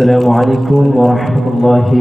আসসালামু আলাইকুম ওরহমতুল্লাহি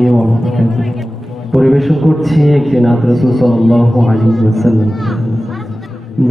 পরিবেশন করছি একটি নাত রসুল সাল্লাল্লাহু আলাইহি ওয়াসাল্লাম।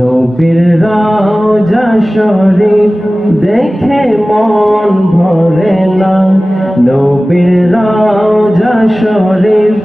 নবীর রাজা শরীফ দেখে মন ভরে না। নবীর রাজা শরীফ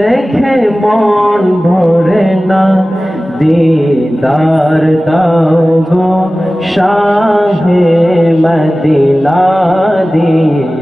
দেখে মন ভরে না। দিদার দাও গো শাহে মদিনা দিদার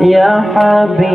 ইয়া হাবিবাল্লাহ।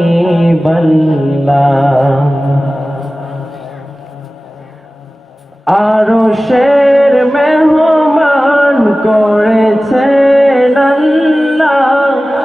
আরও শের মেহমান করেছেন আল্লাহ।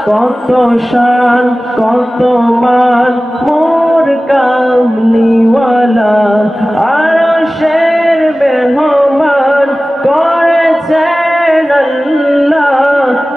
কত শান কত মান মোর কামলিওয়ালা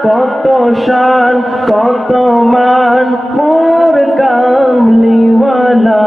কত শান, কত মান, মোর কামলিওয়ালা।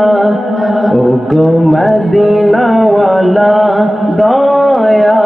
ও গো মদিনাওয়ালা, দয়া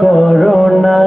করো না।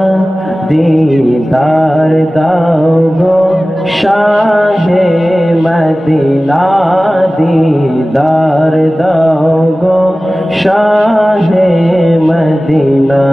দিদার দাও গো শাহে মদিনা, দিদার দাও গো শাহে মদিনা।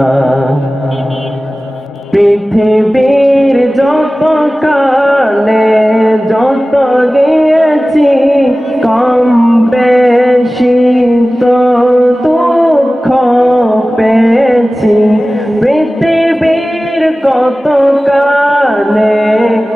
পৃথিবীর কত কানে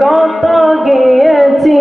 কত গিয়েছি,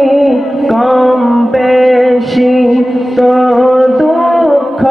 কম বেশি তো দুঃখ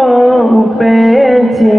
পেয়েছি।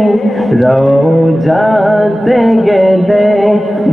রোজাতে গেলে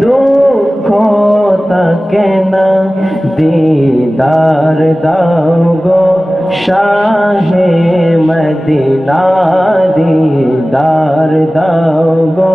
দুঃখ তাকে না, দিদার দাও গো শাহে মদিনা, দিদার দাও গো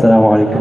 আসসালামু আলাইকুম।